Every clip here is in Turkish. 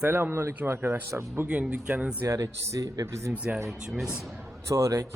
Selamünaleyküm arkadaşlar. Bugün dükkanın ziyaretçisi ve bizim ziyaretçimiz Torek.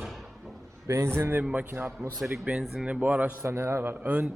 Benzinli bir makine, atmosferik benzinli. Bu araçta neler var? Ön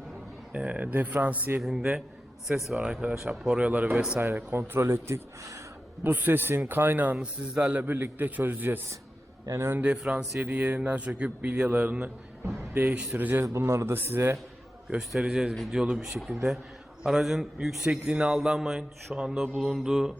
e, diferansiyelinde ses var arkadaşlar. Poryaları vesaire kontrol ettik. Bu sesin kaynağını sizlerle birlikte çözeceğiz. Yani ön diferansiyeli yerinden söküp bilyalarını değiştireceğiz. Bunları da size göstereceğiz videolu bir şekilde. Aracın yüksekliğine aldanmayın. Şu anda bulunduğu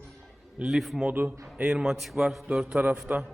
Leaf modu Airmatic var dört tarafta.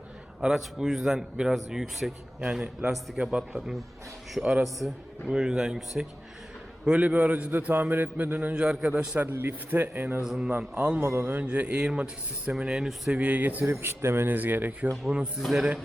Araç bu yüzden biraz yüksek. Yani lastik ebatlarının şu arası bu yüzden yüksek. Böyle bir aracı da tamir etmeden önce arkadaşlar lifte en azından almadan önce Airmatic sistemini en üst seviyeye getirip kitlemeniz gerekiyor. Bunu sizlere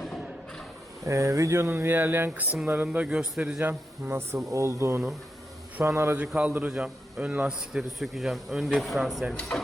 ee, videonun ilerleyen kısımlarında göstereceğim nasıl olduğunu. Şu an aracı kaldıracağım. Ön lastikleri sökeceğim. Ön diferansiyel işte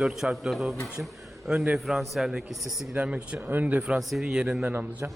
4x4 olduğu için ön diferansiyeldeki sesi gidermek için ön diferansiyeli yerinden alacağım.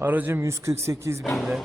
Aracım 148 binde.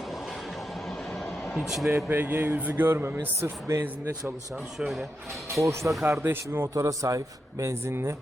Hiç LPG yüzü görmemiş, sırf benzinde çalışan şöyle Porsche'la kardeş bir motora sahip benzinli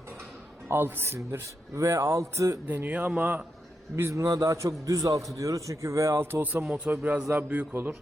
6 silindir V6 deniyor ama biz buna daha çok düz altı diyoruz çünkü V6 olsa motor biraz daha büyük olur.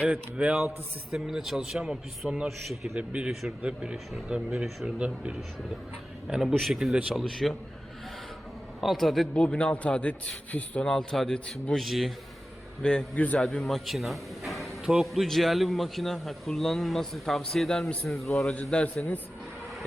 Evet V6 sisteminde çalışıyor ama pistonlar şu şekilde biri şurada biri şurada biri şurada biri şurada yani bu şekilde çalışıyor. 6 adet bobin 6 adet piston 6 adet buji ve güzel bir makina. Torklu ciğerli bir makina. Kullanılması tavsiye eder misiniz bu aracı derseniz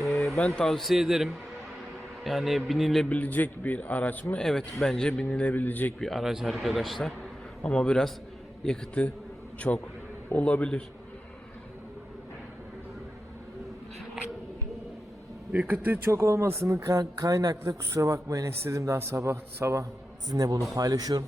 e, ben tavsiye ederim. Yani binilebilecek bir araç mı? Evet bence binilebilecek bir araç arkadaşlar. Ama biraz yakıtı çok olabilir. Yakıtı çok olmasının ka- kaynaklı kusura bakmayın istedim daha sabah sabah sizinle bunu paylaşıyorum.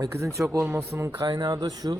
Yakıtın çok olmasının kaynağı da şu.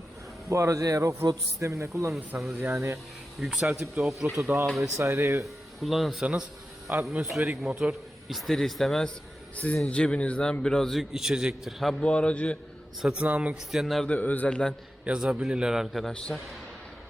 Bu aracı eğer offroad sisteminde kullanırsanız yani yükseltip de offroad'a dağ vesaire kullanırsanız atmosferik motor ister istemez sizin cebinizden birazcık içecektir. Ha bu aracı satın almak isteyenler de özelden yazabilirler arkadaşlar.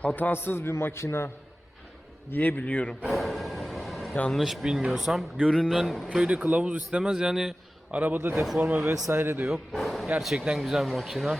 Hatasız bir makina diyebiliyorum. Yanlış bilmiyorsam. Görünen köyde kılavuz istemez yani arabada deforme vesaire de yok. Gerçekten güzel makina.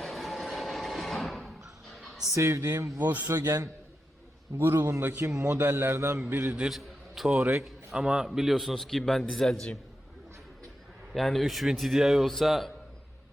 Sevdiğim Volkswagen grubundaki modellerden biridir Touareg ama biliyorsunuz ki ben dizelciyim. Yani 3000 TDI olsa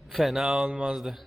fena olmazdı.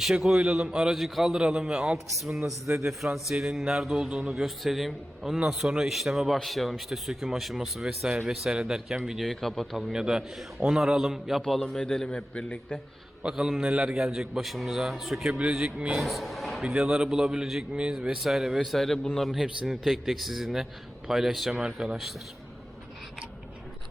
İşe koyulalım, aracı kaldıralım ve alt kısmında size diferansiyelin nerede olduğunu göstereyim. Ondan sonra işleme başlayalım. İşte söküm aşaması vesaire vesaire derken videoyu kapatalım ya da onaralım, yapalım, edelim hep birlikte. Bakalım neler gelecek başımıza. Sökebilecek miyiz? Bilyaları bulabilecek miyiz? Vesaire vesaire bunların hepsini tek tek sizinle paylaşacağım arkadaşlar.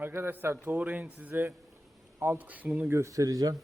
Arkadaşlar Touareg'in size alt kısmını göstereceğim.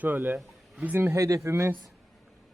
Şöyle. Bizim hedefimiz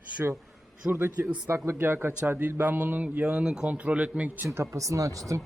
şu. Şuradaki ıslaklık yağ kaçağı değil. Ben bunun yağını kontrol etmek için tapasını açtım.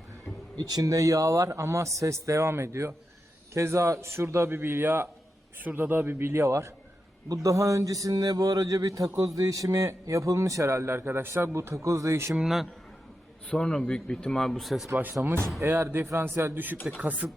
İçinde yağ var ama ses devam ediyor. Keza şurada bir bilya, şurada da bir bilya var. Bu daha öncesinde bu araca bir takoz değişimi yapılmış herhalde arkadaşlar. Bu takoz değişiminden sonra büyük bir ihtimal bu ses başlamış. Eğer diferansiyel düşük de kasıp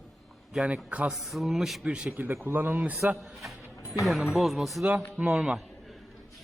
yani kasılmış bir şekilde kullanılmışsa bilyanın bozması da normal.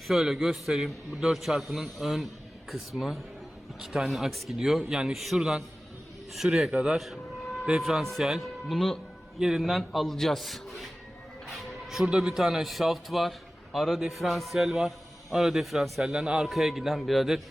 Şöyle göstereyim. Bu 4 çarpının ön kısmı iki tane aks gidiyor. Yani şuradan şuraya kadar diferansiyel. Bunu yerinden alacağız. Şurada bir tane şaft var. Ara diferansiyel var. Ara diferansiyelden arkaya giden bir adet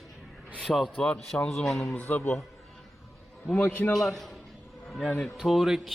şaft var. Şanzımanımız da bu. Bu makineler yani Touareg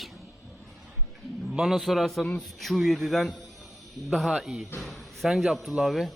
bana sorarsanız Q7'den daha iyi. Sence Abdullah abi?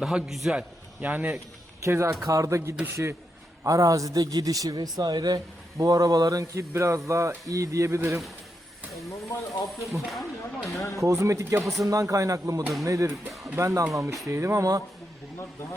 Daha güzel. Yani keza karda gidişi, arazide gidişi vesaire bu arabalarınki biraz daha iyi diyebilirim. Normal altyapısı aynı ama yani Kozmetik yapısından kaynaklı mıdır nedir ben de anlamış değilim ama bunlar daha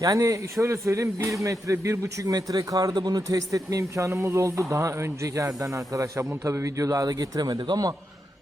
yani şöyle söyleyeyim 1 metre 1,5 metre karda bunu test etme imkanımız oldu daha öncekilerden arkadaşlar bunu tabi videolarda getiremedik ama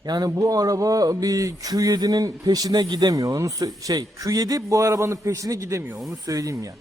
yani bu araba bir Q7'nin peşine gidemiyor onu şey Q7 bu arabanın peşine gidemiyor onu söyleyeyim yani.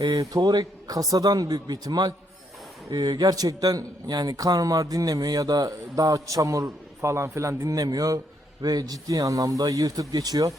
E, Touareg kasadan büyük bir ihtimal. E, gerçekten yani karmar dinlemiyor ya da daha çamur falan filan dinlemiyor ve ciddi anlamda yırtıp geçiyor.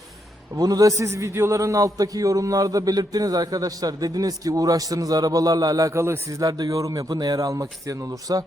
Bunu da siz videoların alttaki yorumlarda belirttiniz arkadaşlar. Dediniz ki uğraştığınız arabalarla alakalı sizler de yorum yapın eğer almak isteyen olursa.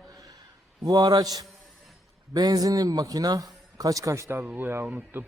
Bu araç benzinli bir makina. Kaç kaçtı abi bu ya unuttum.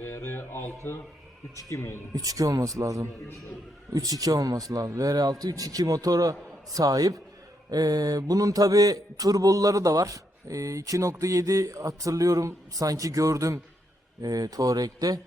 VR6 3.2 miydi? 3.2 olması lazım. 3.2 olması lazım. VR6 3.2 motora sahip. Ee, bunun tabi turboluları da var. Ee, 2.7 hatırlıyorum sanki gördüm e, Touareg'de.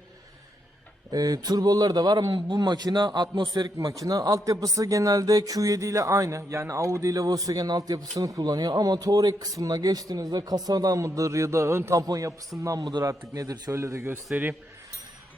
E, turboları da var ama bu makina atmosferik makina. Altyapısı genelde Q7 ile aynı. Yani Audi ile Volkswagen altyapısını kullanıyor. Ama Touareg kısmına geçtiğinizde kasadan mıdır ya da ön tampon yapısından mıdır artık nedir şöyle de göstereyim.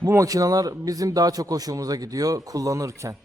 Bu makineler bizim daha çok hoşumuza gidiyor kullanırken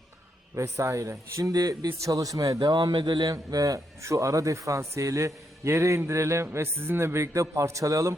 vesaire. Şimdi biz çalışmaya devam edelim ve şu ara diferansiyeli yere indirelim ve sizinle birlikte parçalayalım.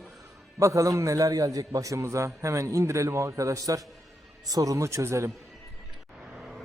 Bakalım neler gelecek başımıza. Hemen indirelim arkadaşlar. Sorunu çözelim.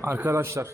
Arkadaşlar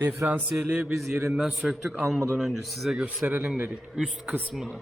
diferansiyeli biz yerinden söktük almadan önce size gösterelim dedik. Üst kısmını.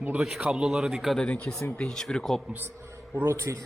Buradaki kablolara dikkat edin. Kesinlikle hiçbiri kopmasın. Rotil.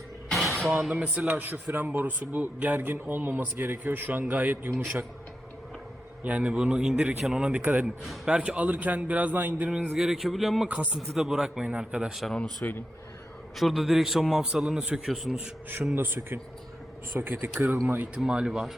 Şu anda mesela şu fren borusu bu gergin olmaması gerekiyor. Şu an gayet yumuşak. Yani bunu indirirken ona dikkat edin. Belki alırken biraz daha indirmeniz gerekiyor biliyorum ama kasıntıda bırakmayın arkadaşlar onu söyleyeyim. Şurada direksiyon mafsalını söküyorsunuz. Şunu da sökün. Soketi kırılma ihtimali var.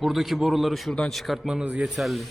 Buradaki boruları şuradan çıkartmanız yeterli.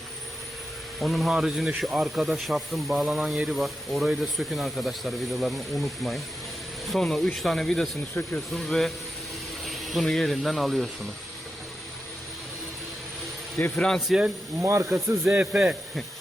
Onun haricinde şu arkada şaftın bağlanan yeri var. Orayı da sökün arkadaşlar vidalarını unutmayın. Sonra 3 tane vidasını söküyorsunuz ve bunu yerinden alıyorsunuz. Diferansiyel markası ZF.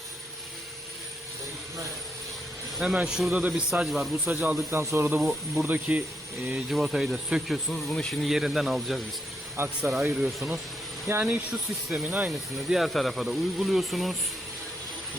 Hemen şurada da bir sac var. Bu sacı aldıktan sonra da bu buradaki e, cıvatayı da söküyorsunuz. Bunu şimdi yerinden alacağız biz. Aksara ayırıyorsunuz. Yani şu sistemin aynısını diğer tarafa da uyguluyorsunuz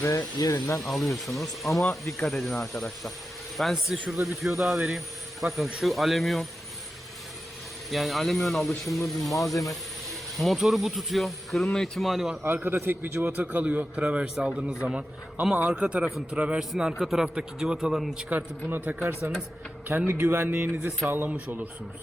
ve yerinden alıyorsunuz. Ama dikkat edin arkadaşlar. Ben size şurada bir tüyo daha vereyim. Bakın şu alüminyum yani alüminyum alışımlı bir malzeme. Motoru bu tutuyor. Kırılma ihtimali var. Arkada tek bir cıvata kalıyor traversi aldığınız zaman. Ama arka tarafın traversin arka taraftaki cıvatalarını çıkartıp buna takarsanız kendi güvenliğinizi sağlamış olursunuz.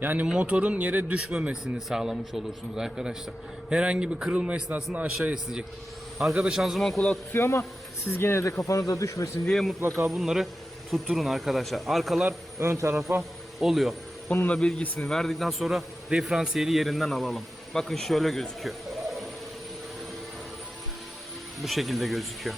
Yani motorun yere düşmemesini sağlamış olursunuz arkadaşlar. Herhangi bir kırılma esnasında aşağı esecek. Arkada şanzıman kolu tutuyor ama siz gene de kafanıza düşmesin diye mutlaka bunları tutturun arkadaşlar. Arkalar ön tarafa oluyor. Bunun da bilgisini verdikten sonra diferansiyeli yerinden alalım. Bakın şöyle gözüküyor. Bu şekilde gözüküyor.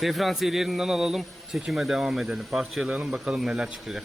Diferansiyeli yerinden alalım. Çekime devam edelim. Parçalayalım bakalım neler çıkacak.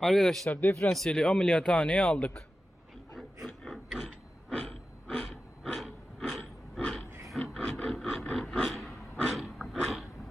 Arkadaşlar diferansiyeli ameliyathaneye aldık.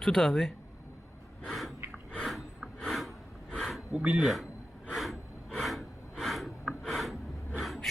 Tut abi. Bu bilye.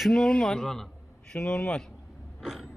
Şu normal. Burana. Şu normal.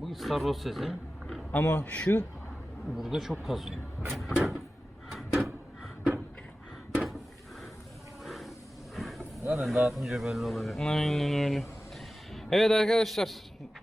Bu Star Roses he? Ama şu Burada çok kazıyor. Zaten dağıtınca belli olacak. aynen öyle. Evet arkadaşlar.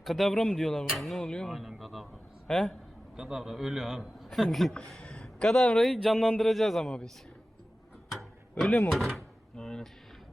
Kadavra mı diyorlar buna? Ne oluyor? Aynen kadavra. He? Kadavra ölüyor abi. Kadavrayı canlandıracağız ama biz. Öyle mi oldu?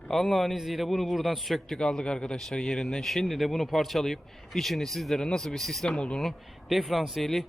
Allah'ın izniyle bunu buradan söktük aldık arkadaşlar yerinden. Şimdi de bunu parçalayıp içini sizlere nasıl bir sistem olduğunu diferansiyeli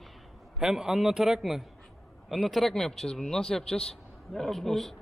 hem anlatarak mı? Anlatarak mı yapacağız bunu? Nasıl yapacağız? Ya Olsun, bu olsun.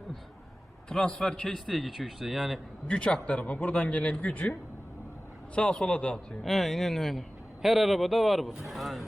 transfer case diye geçiyor işte. Yani güç aktarımı. Buradan gelen gücü sağa sola dağıtıyor. Aynen öyle. Her arabada var bu. Aynen.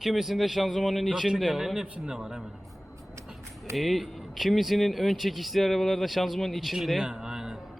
Kimisinde şanzımanın içinde Dörtçeklerin var. hepsinde var hemen. E, kimisinin ön çekişli arabalarda şanzımanın içinde. İçinde.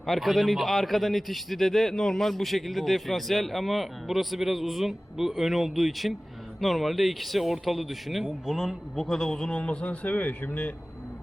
Arkadan it, arkadan itişti de de normal bu şekilde Bu diferansiyel şekilde. ama Evet. burası biraz uzun. Bu ön olduğu için normalde ikisi ortalı düşünün. Bu, bunun bu kadar uzun olmasının sebebi şimdi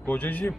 koca jip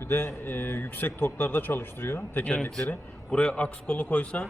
bir de e, yüksek torklarda çalıştırıyor tekerlekleri. Buraya aks kolu koysa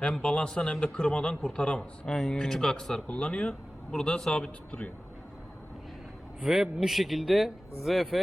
hem balanstan hem de kırmadan kurtaramaz. Aynen Küçük akslar kullanıyor. Burada sabit tutturuyor. Ve bu şekilde ZF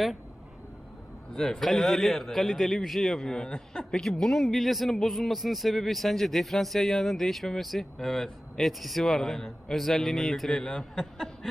Zevkli her kaliteli yerde ya. kaliteli bir şey yapıyor. Peki bunun bilyasının bozulmasının sebebi sence diferansiyel yağının değişmemesi Evet. etkisi var değil mi? Aynen. Özelliğini Ömürlük yitiriyor. değil ha.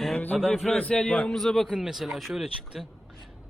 Yani bizim Adam diferansiyel şöyle- bak. yağımıza bakın mesela şöyle çıktı.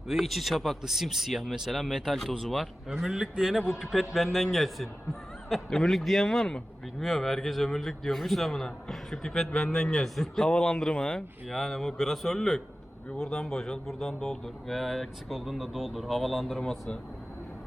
Ve içi çapaklı simsiyah mesela metal tozu var. Ömürlük diyene bu pipet benden gelsin. Ömürlük diyen var mı? Bilmiyorum herkes ömürlük diyormuş da buna. Şu pipet benden gelsin. Havalandırma ha. Yani bu grasörlük. Bir buradan boşalt, buradan doldur. Veya eksik olduğunda doldur. Havalandırması.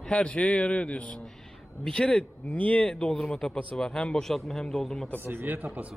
Her şeye yarıyor diyorsun. Bir kere niye doldurma tapası var? Hem boşaltma hem doldurma tapası. Seviye tapası.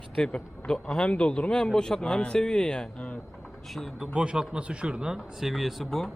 İşte bak do- hem doldurma hem boşaltma hem Aynen. seviye yani. Evet. Şimdi do- boşaltması şuradan. Seviyesi bu.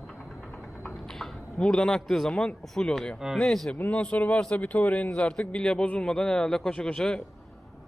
Buradan aktığı zaman full oluyor. Evet. Neyse bundan sonra varsa bir tuvaletiniz artık bilya bozulmadan herhalde koşa koşa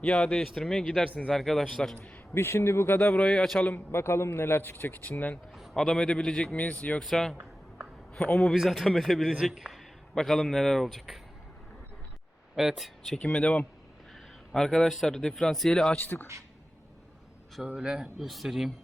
yağ değiştirmeye gidersiniz arkadaşlar. Biz şimdi bu kadavrayı açalım bakalım neler çıkacak içinden. Adam edebilecek miyiz yoksa o mu bizi adam edebilecek? Bakalım neler olacak. Evet çekime devam. Arkadaşlar diferansiyeli açtık. Şöyle göstereyim.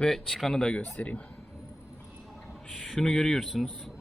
Ve çıkanı da göstereyim. Şunu görüyorsunuz.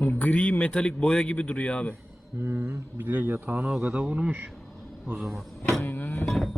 Gri metalik boya gibi duruyor abi. Hmm, bile yatağına o kadar vurmuş. O zaman. Aynen öyle.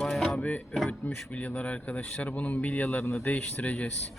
Bayağı bir öğütmüş bilyalar arkadaşlar. Bunun bilyalarını değiştireceğiz.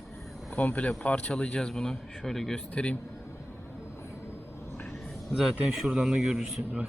Komple parçalayacağız bunu. Şöyle göstereyim. Zaten şuradan da görürsünüz bak.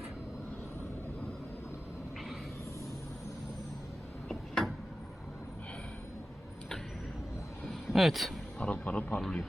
Evet. Parıl parıl parlıyor.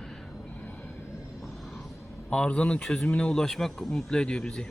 Arızanın çözümüne ulaşmak mutlu ediyor bizi.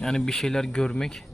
Yani bir şeyler görmek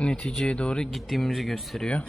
neticeye doğru gittiğimizi gösteriyor.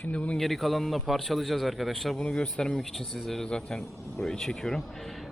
Şimdi bunun geri kalanını da parçalayacağız arkadaşlar. Bunu göstermek için sizlere zaten burayı çekiyorum.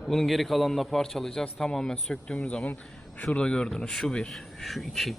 Bunun geri kalanını da parçalayacağız. Tamamen söktüğümüz zaman şurada gördüğünüz şu bir, şu iki,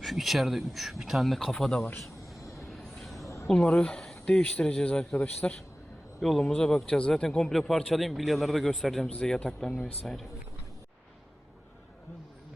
şu içeride üç, bir tane de kafada var. Bunları değiştireceğiz arkadaşlar. Yolumuza bakacağız. Zaten komple parçalayayım. Bilyaları da göstereceğim size yataklarını vesaire.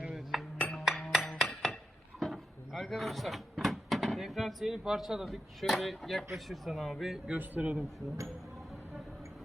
Evet. Arkadaşlar diferansiyeli parçaladık. Şöyle yaklaşırsan abi gösterelim şunu.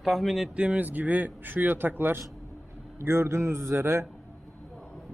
Tahmin ettiğimiz gibi şu yataklar gördüğünüz üzere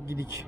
gidik.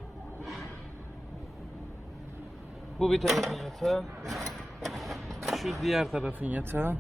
Bu bir tarafın yatağı. Şu diğer tarafın yatağı.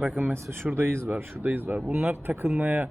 Bakın mesela şurada iz var, şurada iz var. Bunlar takılmaya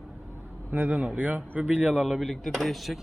neden oluyor ve bilyalarla birlikte değişecek.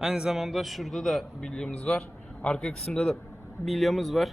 Aynı zamanda şurada da bilyamız var. Arka kısımda da bilyamız var.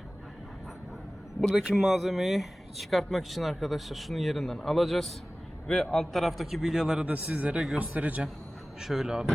Buradaki malzemeyi çıkartmak için arkadaşlar şunu yerinden alacağız ve alt taraftaki bilyaları da sizlere göstereceğim. Şöyle abi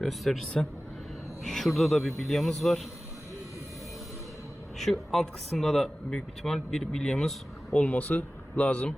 gösterirsen. Şurada da bir bilyamız var. Şu alt kısımda da büyük ihtimal bir bilyamız olması lazım.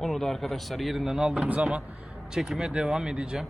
Onu da arkadaşlar yerinden aldığım zaman çekime devam edeceğim.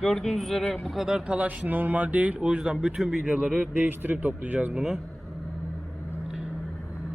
Gördüğünüz üzere bu kadar talaş normal değil. O yüzden bütün bilyaları değiştirip toplayacağız bunu.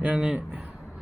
Yani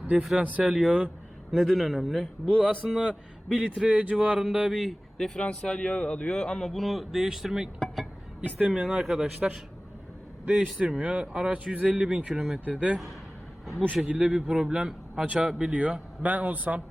diferansiyel yağı neden önemli? Bu aslında 1 litre civarında bir diferansiyel yağ alıyor ama bunu değiştirmek istemeyen arkadaşlar değiştirmiyor. Araç 150 bin kilometrede bu şekilde bir problem açabiliyor. Ben olsam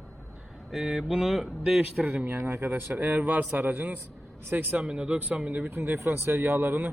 e, bunu değiştiririm yani arkadaşlar. Eğer varsa aracınız 80 binde 90 binde bütün diferansiyel yağlarını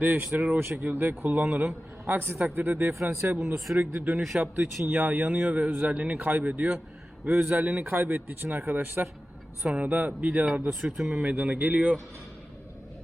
değiştirir o şekilde kullanırım. Aksi takdirde diferansiyel bunda sürekli dönüş yaptığı için yağ yanıyor ve özelliğini kaybediyor. Ve özelliğini kaybettiği için arkadaşlar sonra da bilyalarda sürtünme meydana geliyor.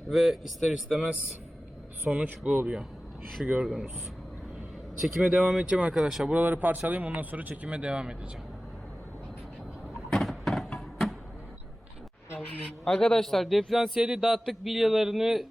Ve ister istemez sonuç bu oluyor. Şu gördüğünüz. Çekime devam edeceğim arkadaşlar. Buraları parçalayayım ondan sonra çekime devam edeceğim. Arkadaşlar diferansiyeli dağıttık. Bilyalarını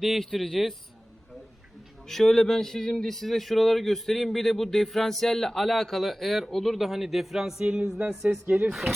değiştireceğiz. Şöyle ben şimdi size şuraları göstereyim. Bir de bu diferansiyelle alakalı eğer olur da hani diferansiyelinizden ses gelirse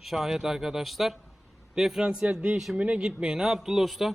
şayet arkadaşlar diferansiyel değişimine gitmeyin. Ne yaptı Usta?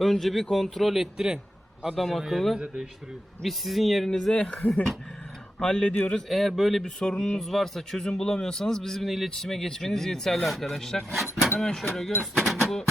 Önce bir kontrol ettirin. Adam akıllı. Yerinize değiştiriyor. Biz sizin yerinize hallediyoruz. Eğer böyle bir sorununuz varsa, çözüm bulamıyorsanız bizimle iletişime geçmeniz yeterli arkadaşlar. Hemen şöyle göstereyim. Bu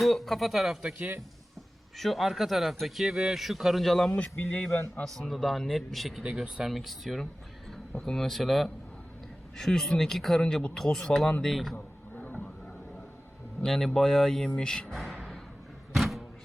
bu kafa taraftaki Şu arka taraftaki ve şu karıncalanmış bilyeyi ben aslında daha net bir şekilde göstermek istiyorum. Bakın mesela şu üstündeki karınca bu toz falan değil. Yani bayağı yemiş.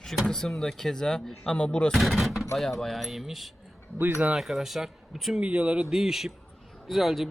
Şu kısım da keza ama burası bayağı bayağı yemiş. Bu yüzden arkadaşlar bütün bilyaları değişip güzelce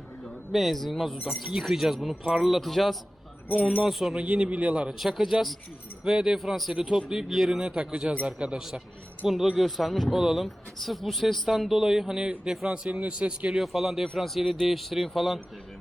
benzin, mazottan yıkayacağız bunu, parlatacağız. Ve ondan sonra yeni bilyalara çakacağız ve diferansiyeli toplayıp yerine takacağız arkadaşlar. Bunu da göstermiş olalım. Sırf bu sesten dolayı hani diferansiyelinde ses geliyor falan diferansiyeli değiştireyim falan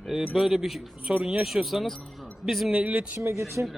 e, böyle bir sorun yaşıyorsanız bizimle iletişime geçin.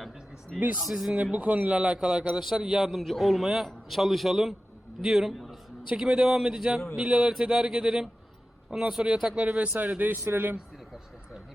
Biz sizinle bu konuyla alakalı arkadaşlar yardımcı olmaya çalışalım diyorum. Çekime devam edeceğim. Bilyaları tedarik ederim. Ondan sonra yatakları vesaire değiştirelim.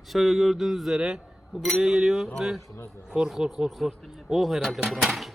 Şöyle gördüğünüz üzere bu buraya geliyor ve kor kor kor kor. O herhalde buranınki.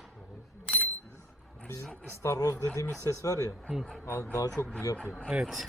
Biz Star Wars dediğimiz ses var ya. Hı. Daha çok bu yapıyor. Evet.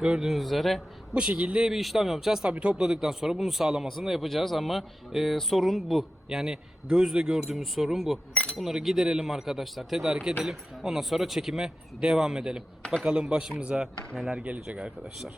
Gördüğünüz üzere bu şekilde bir işlem yapacağız. Tabii topladıktan sonra bunu sağlamasını da yapacağız ama e, sorun bu. Yani gözle gördüğümüz sorun bu. Bunları giderelim arkadaşlar. Tedarik edelim. Ondan sonra çekime devam edelim. Bakalım başımıza neler gelecek arkadaşlar.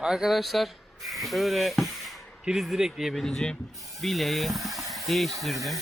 Arkadaşlar şöyle priz direkt diyebileceğim bilyayı değiştirdim.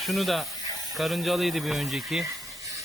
Şunu da karıncalıydı bir önceki.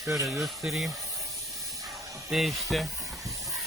Şöyle göstereyim. Değişti.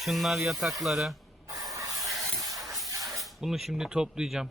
Şunlar yatakları. Bunu şimdi toplayacağım.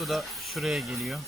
Bu da şuraya geliyor.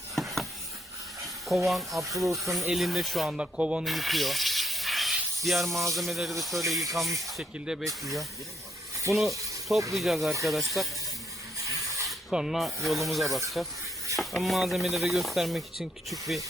Kovan Abdullah'ın elinde şu anda kovanı yıkıyor. Diğer malzemeleri de şöyle yıkanmış şekilde bekliyor. Bunu toplayacağız arkadaşlar. Sonra yolumuza bakacağız. Ben malzemeleri göstermek için küçük bir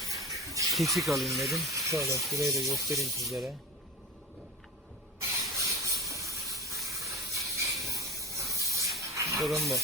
kesik alayım dedim. Şöyle şurayı da göstereyim sizlere. Durum bu.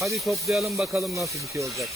Hadi toplayalım bakalım nasıl bir şey olacak.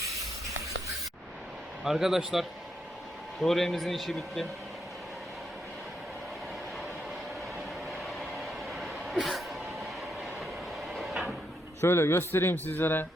Arkadaşlar, Tore'mizin işi bitti. Şöyle göstereyim sizlere.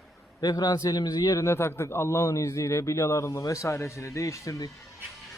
Diferansiyelimizi yerine taktık Allah'ın izniyle bilyalarını vesairesini değiştirdik.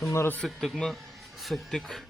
Şunları sıktık mı? Sıktık.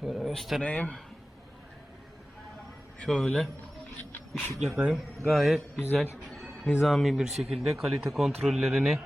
Şöyle göstereyim. Şöyle ışık yakayım. Gayet güzel nizami bir şekilde kalite kontrollerini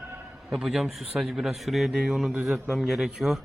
yapacağım. Şu saç biraz şuraya değiyor onu düzeltmem gerekiyor.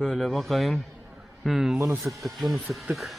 Böyle bakayım. Hmm, bunu sıktık bunu sıktık.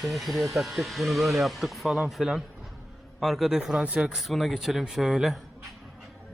Şunu şuraya taktık bunu böyle yaptık falan filan. Arka diferansiyel kısmına geçelim şöyle.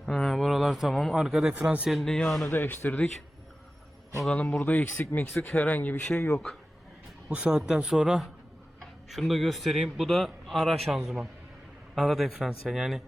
Ha, buralar tamam. Arka diferansiyelin yağını değiştirdik. Bakalım burada eksik meksik herhangi bir şey yok. Bu saatten sonra şunu da göstereyim. Bu da ara şanzıman. Ara diferansiyel yani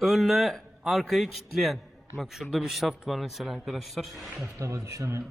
önle arkayı kitleyen. Bak şurada bir şaft var mesela arkadaşlar. Hafta bak işlem.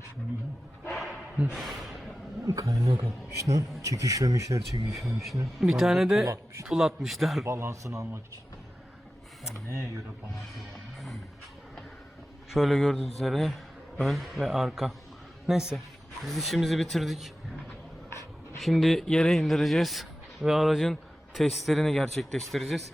Kaynak atmışlar. Çekişlemişler, çekişlemişler. Bir Bak, tane de pul atmış. pul atmışlar. Balansını almak için. Ya neye göre balansı? Şöyle gördüğünüz üzere ön ve arka. Neyse biz işimizi bitirdik. Şimdi yere indireceğiz ve aracın testlerini gerçekleştireceğiz.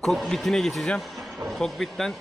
Kokpitine geçeceğim. Kokpitten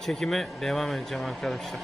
çekime devam edeceğim arkadaşlar.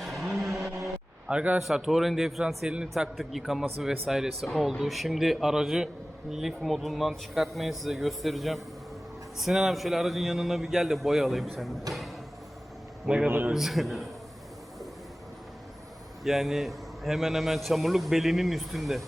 Arkadaşlar Touareg'in diferansiyelini taktık yıkaması vesairesi oldu. Şimdi aracı lift modundan çıkartmayı size göstereceğim. Sinan abi şöyle aracın yanına bir gel de boya alayım senden. Ne kadar güzel. Yani hemen hemen çamurluk belinin üstünde.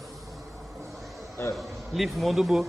Lift modu bu.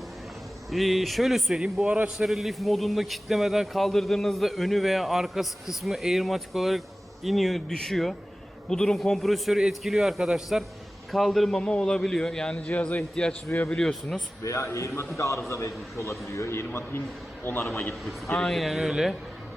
Ee, şöyle söyleyeyim bu araçları lift modunda kitlemeden kaldırdığınızda önü veya arkası kısmı airmatik olarak iniyor düşüyor. Bu durum kompresörü etkiliyor arkadaşlar. Kaldırmama olabiliyor. Yani cihaza ihtiyaç duyabiliyorsunuz. Veya Airmatic arıza vermiş olabiliyor. Airmatic'in onarıma gitmesi gerekiyor. Aynen öyle.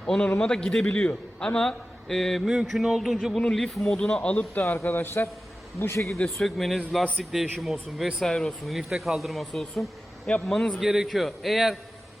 Onarıma da gidebiliyor. Ama e, mümkün olduğunca bunu lift moduna alıp da arkadaşlar bu şekilde sökmeniz, lastik değişimi olsun vesaire olsun, lifte kaldırması olsun yapmanız gerekiyor. Eğer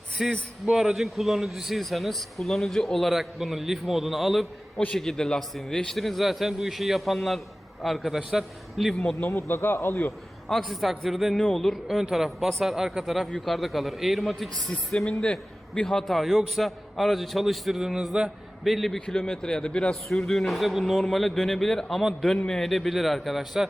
siz bu aracın kullanıcısıysanız kullanıcı olarak bunu lift moduna alıp o şekilde lastiğini değiştirin. Zaten bu işi yapanlar arkadaşlar lift moduna mutlaka alıyor. Aksi takdirde ne olur? Ön taraf basar, arka taraf yukarıda kalır. Airmatic sisteminde bir hata yoksa aracı çalıştırdığınızda belli bir kilometre ya da biraz sürdüğünüzde bu normale dönebilir ama dönmeyebilir arkadaşlar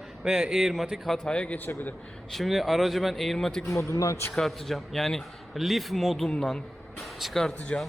veya Airmatic hataya geçebilir. Şimdi aracı ben Airmatic modundan çıkartacağım. Yani Leaf modundan çıkartacağım.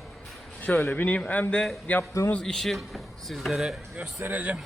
Şöyle bineyim hem de yaptığımız işi sizlere göstereceğim.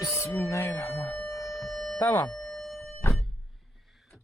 Bismillahirrahmanirrahim. Tamam.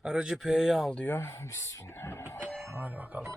Aracı P'ye al diyor. Bismillahirrahmanirrahim. Hadi bakalım.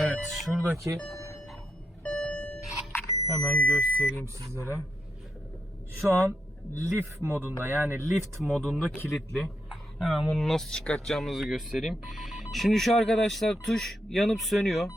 Evet şuradaki hemen göstereyim sizlere. Şu an lift modunda yani lift modunda kilitli. Hemen bunu nasıl çıkartacağımızı göstereyim. Şimdi şu arkadaşlar tuş yanıp sönüyor.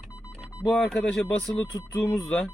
Bu arkadaşa basılı tuttuğumuzda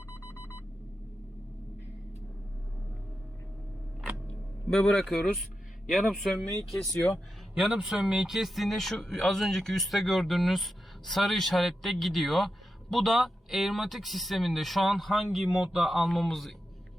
ve bırakıyoruz. Yanıp sönmeyi kesiyor. Yanıp sönmeyi kestiğinde şu az önceki üstte gördüğünüz sarı işarette gidiyor. Bu da Airmatic sisteminde şu an hangi modda almamız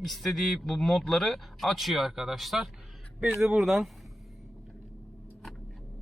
istediği bu modları açıyor arkadaşlar. Biz de buradan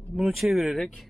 bunu çevirerek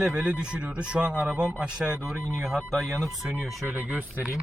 leveli düşürüyoruz. Şu an arabam aşağıya doğru iniyor. Hatta yanıp sönüyor. Şöyle göstereyim.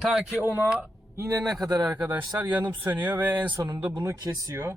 Ta ki ona inene kadar arkadaşlar yanıp sönüyor ve en sonunda bunu kesiyor.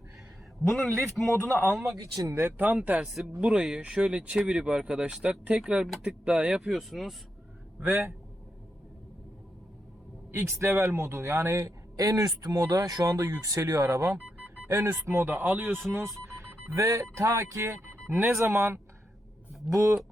Bunun lift modunu almak için de tam tersi burayı şöyle çevirip arkadaşlar tekrar bir tık daha yapıyorsunuz ve X level modu yani en üst moda şu anda yükseliyor arabam. En üst moda alıyorsunuz ve ta ki ne zaman bu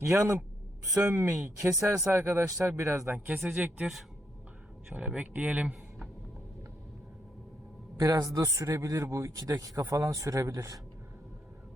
yanıp sönmeyi keserse arkadaşlar birazdan kesecektir. Şöyle bekleyelim. Biraz da sürebilir bu 2 dakika falan sürebilir.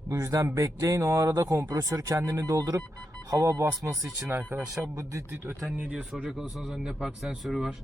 Bu yüzden bekleyin o arada kompresör kendini doldurup hava basması için arkadaşlar. Bu dit dit öten ne diye soracak olsanız önünde park sensörü var.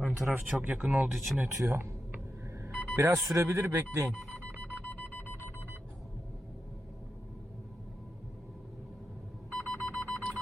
Ön taraf çok yakın olduğu için ötüyor. Biraz sürebilir bekleyin.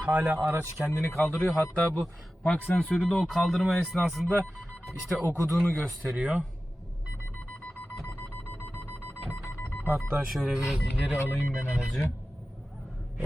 Hala araç kendini kaldırıyor. Hatta bu park sensörü de o kaldırma esnasında işte okuduğunu gösteriyor. Hatta şöyle biraz ileri alayım ben aracı.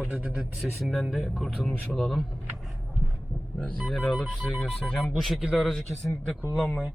O dıdıdıt sesinden de kurtulmuş olalım. Biraz ileri alıp size göstereceğim. Bu şekilde aracı kesinlikle kullanmayın.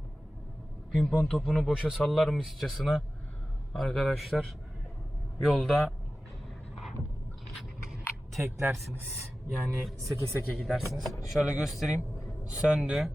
Pimpon topunu boşa sallarmışçasına arkadaşlar yolda teklersiniz. Yani seke seke gidersiniz. Şöyle göstereyim. Söndü.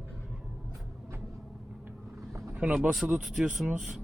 Şuna basılı tutuyorsunuz.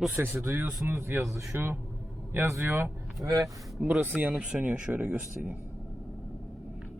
Bu sesi duyuyorsunuz. Yazı şu. Yazıyor ve burası yanıp sönüyor. Şöyle göstereyim.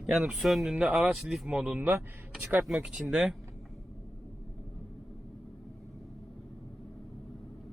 Yanıp söndüğünde araç lift modunda çıkartmak için de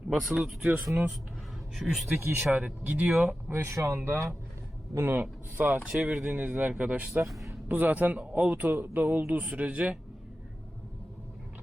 basılı tutuyorsunuz. Şu üstteki işaret gidiyor ve şu anda bunu sağa çevirdiğinizde arkadaşlar bu zaten autoda olduğu sürece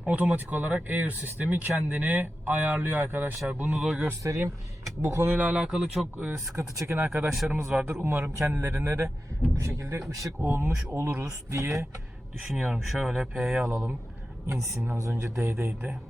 otomatik olarak Air sistemi kendini ayarlıyor arkadaşlar. Bunu da göstereyim. Bu konuyla alakalı çok e, sıkıntı çeken arkadaşlarımız vardır. Umarım kendilerine de bu şekilde ışık olmuş oluruz diye düşünüyorum. Şöyle P'ye alalım. İnsin az önce D'deydi.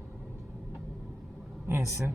İnsin.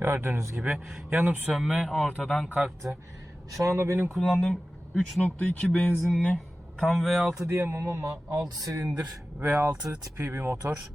Gördüğünüz gibi yanıp sönme ortadan kalktı. Şu anda benim kullandığım 3.2 benzinli tam V6 diyemem ama 6 silindir V6 tipi bir motor.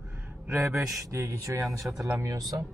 R5 diye geçiyor yanlış hatırlamıyorsam.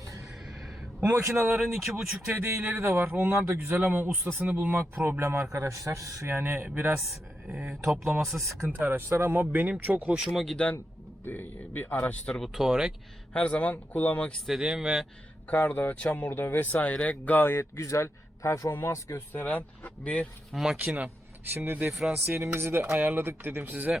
Bu makinelerin 2.5 TDI'leri de var. Onlar da güzel ama ustasını bulmak problem arkadaşlar. Yani biraz e, toplaması sıkıntı araçlar ama benim çok hoşuma giden e, bir araçtır bu Touareg. Her zaman kullanmak istediğim ve karda, çamurda vesaire gayet güzel performans gösteren bir makina. Şimdi diferansiyelimizi de ayarladık dedim size.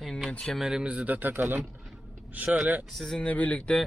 Emniyet kemerimizi de takalım. Şöyle sizinle birlikte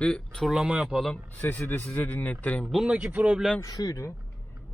bir turlama yapalım. Sesi de size dinlettireyim. Bundaki problem şuydu.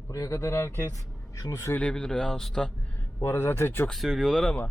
Buraya kadar herkes şunu söyleyebilir ya usta. Bu ara zaten çok söylüyorlar ama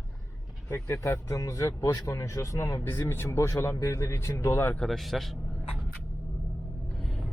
pek de taktığımız yok. Boş konuşuyorsun ama bizim için boş olan birileri için dolu arkadaşlar.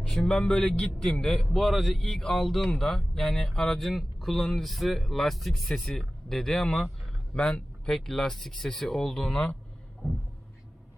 Şimdi ben böyle gittiğimde bu aracı ilk aldığımda yani aracın kullanıcısı lastik sesi dedi ama ben pek lastik sesi olduğuna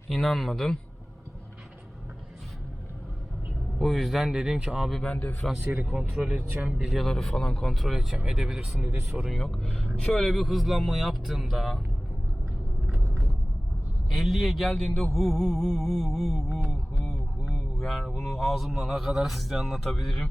inanmadım. O yüzden dedim ki abi ben diferansiyeli kontrol edeceğim, bilyaları falan kontrol edeceğim, edebilirsin dedi sorun yok. Şöyle bir hızlanma yaptığımda 50'ye geldiğinde hu hu hu hu hu hu hu yani bunu ağzımla ne kadar size anlatabilirim.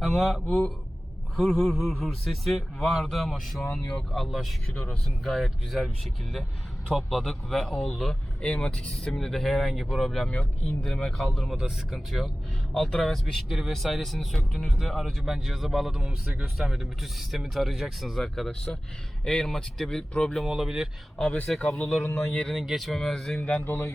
Ama bu hır hır hır hır sesi vardı ama şu an yok. Allah şükürler olsun gayet güzel bir şekilde topladık ve oldu. Elmatik sisteminde de herhangi problem yok. İndirme kaldırmada sıkıntı yok. Alt travers beşikleri vesairesini söktüğünüzde aracı ben cihaza bağladım ama size göstermedim. Bütün sistemi tarayacaksınız arkadaşlar. Airmatik'te bir problem olabilir. ABS kablolarından yerinin geçmemezliğinden dolayı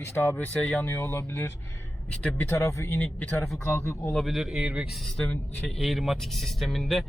işte ABS yanıyor olabilir. İşte bir tarafı inik bir tarafı kalkık olabilir airbag sistemin şey airmatik sisteminde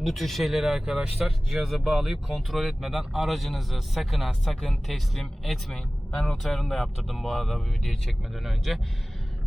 bu tür şeyleri arkadaşlar cihaza bağlayıp kontrol etmeden aracınızı sakın ha sakın teslim etmeyin. Ben rota ayarını yaptırdım bu arada bu videoyu çekmeden önce.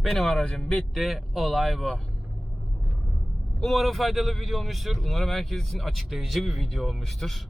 Benim aracım bitti. Olay bu. Umarım faydalı bir video olmuştur. Umarım herkes için açıklayıcı bir video olmuştur.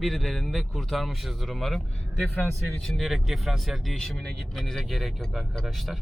Birilerini de kurtarmışızdır umarım. Diferansiyel için direkt diferansiyel değişimine gitmenize gerek yok arkadaşlar.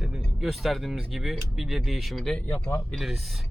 Dedi- gösterdiğimiz gibi bilye değişimi de yapabiliriz.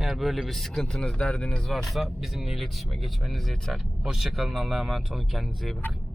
Eğer böyle bir sıkıntınız, derdiniz varsa bizimle iletişime geçmeniz yeter. Hoşçakalın, Allah'a emanet olun, kendinize iyi bakın.